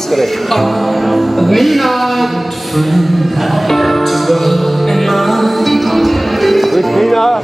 hintere. Nina! Christina!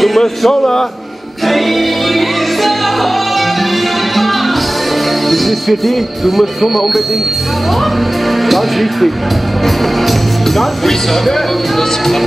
Du musst schon, ne? Das ist für dich, du musst kommen unbedingt. Ganz wichtig. Ganz Ich sage einfach, dass an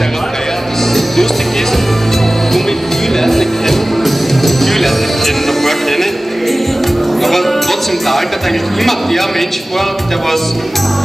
Der Albert eigentlich immer der Mensch war, der was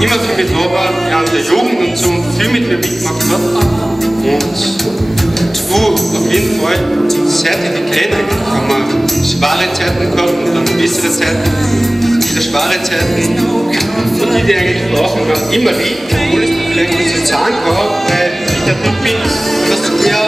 immer viel mit da war, der an der Jugend und so viel mit mir mitgemacht hat. Und du auf jeden Fall, seit ich kenne, eigentlich, haben wir schwere Zeiten gehabt und dann bessere Zeiten. Diese schwere Zeiten und die, die eigentlich brauchen, waren immer lieb, obwohl es vielleicht nicht so sagen kann, weil ich der Typ bin, dass du eher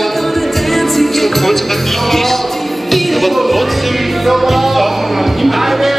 so konservativ ist, aber trotzdem es auch immer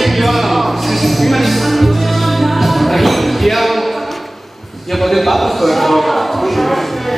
16 Jahre, es ist immer nicht dahin, ja, bei den Ladenfeuer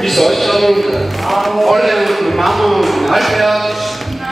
wie soll ich sagen, alle und Mama und Albert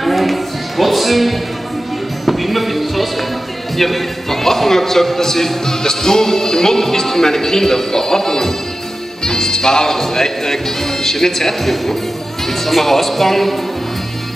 und trotzdem wie immer zu Hause. Ich habe von Anfang an gesagt, dass, ich, dass du die Mutter bist für meine Kinder, Anfang an. Jetzt zwei oder drei Tage, schöne Zeit mit. Ne? Jetzt haben wir Haus gebaut,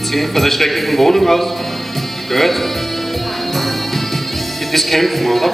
ziehen von der schrecklichen Wohnung aus, Geld. Das kämpfen, oder?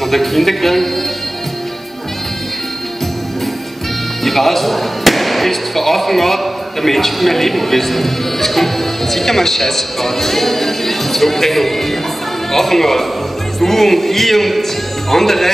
Und dann Kinder kriegen. Ich weiß, du bist von Anfang an der Mensch für mein Leben gewesen. Es kommt sicher mal Scheiße vor. Zurückbringen. Von Anfang an. Du und ich und andere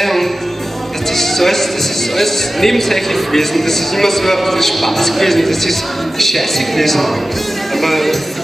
und das ist alles, das ist alles nebensächlich gewesen. Das ist immer so ein Spaß gewesen. Das ist Scheiße gewesen. Aber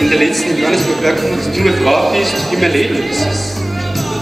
in den letzten ist dass du eine Frau bist für mein Leben. Ist,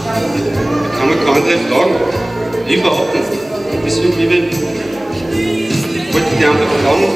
da kann man keine andere fragen. Überhaupt nicht. Und deswegen liebe wollte ich dir einfach fragen,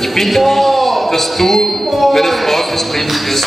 ich bitte dich, dass du meine Frau fürs Leben wirst.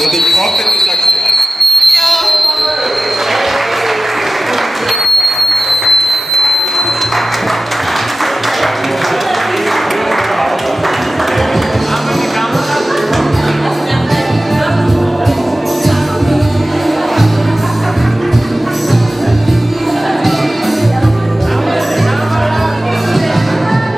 Und ich hoffe, du sagst ja.